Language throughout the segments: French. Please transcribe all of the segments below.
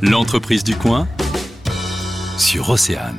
L'entreprise du coin sur Océane.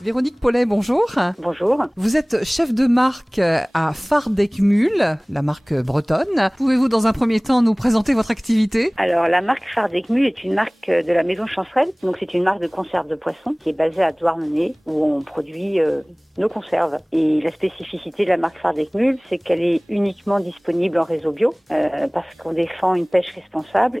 Véronique Paulet, bonjour. Bonjour. Vous êtes chef de marque à Fardekmul, la marque bretonne. Pouvez-vous dans un premier temps nous présenter votre activité? Alors la marque Fardekmul est une marque de la maison Chancerelle. Donc c'est une marque de conserve de poisson qui est basée à Douarnenez où on produit euh, nos conserves. Et la spécificité de la marque Fardekmul, c'est qu'elle est uniquement disponible en réseau bio euh, parce qu'on défend une pêche responsable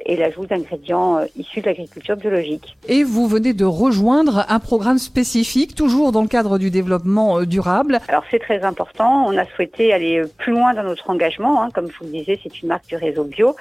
et l'ajout d'ingrédients euh, issus de l'agriculture biologique. Et vous venez de rejoindre un programme spécifique, toujours dans le cadre du développement euh, durable. Alors c'est très important. On a souhaité aller plus loin dans notre engagement. Hein. Comme je vous le disais, c'est une marque du réseau bio,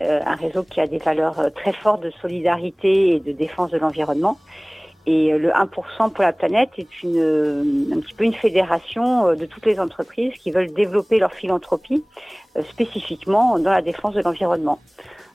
un réseau qui a des valeurs très fortes de solidarité et de défense de l'environnement. Et le 1% pour la planète est une, un petit peu une fédération euh, de toutes les entreprises qui veulent développer leur philanthropie euh, spécifiquement dans la défense de l'environnement.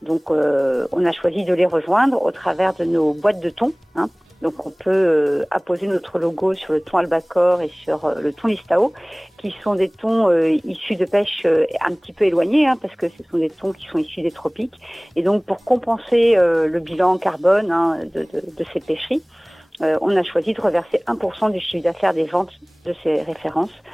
Donc euh, on a choisi de les rejoindre au travers de nos boîtes de thon. Hein. Donc on peut apposer notre logo sur le thon albacore et sur le thon listao, qui sont des thons issus de pêche un petit peu éloignés, hein, parce que ce sont des thons qui sont issus des tropiques. Et donc pour compenser le bilan carbone hein, de, de, de, ces pêcheries, euh, on a choisi de reverser 1% du chiffre d'affaires des ventes de ces références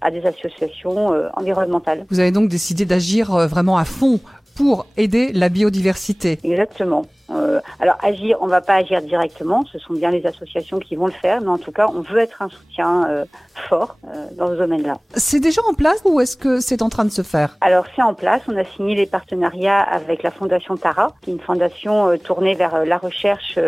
à des associations euh, environnementales. Vous avez donc décidé d'agir euh, vraiment à fond pour aider la biodiversité. Exactement. Euh, alors agir, on ne va pas agir directement, ce sont bien les associations qui vont le faire, mais en tout cas, on veut être un soutien euh, fort euh, dans ce domaine-là. C'est déjà en place ou est-ce que c'est en train de se faire? Alors c'est en place, on a signé les partenariats avec la Fondation Tara, qui est une fondation tournée vers la recherche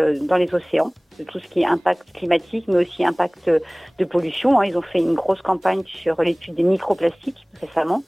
dans les océans de tout ce qui est impact climatique, mais aussi impact de pollution. Hein. Ils ont fait une grosse campagne sur l'étude des microplastiques récemment.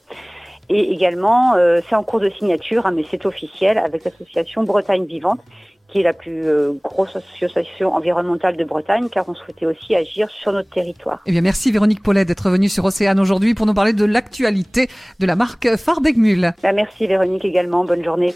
Et également, euh, c'est en cours de signature, hein, mais c'est officiel, avec l'association Bretagne Vivante, qui est la plus euh, grosse association environnementale de Bretagne, car on souhaitait aussi agir sur notre territoire. Eh bien, merci Véronique Paulet d'être venue sur Océane aujourd'hui pour nous parler de l'actualité de la marque Fardegmul. Bah, merci Véronique également, bonne journée.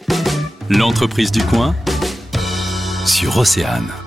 L'entreprise du coin sur Océane.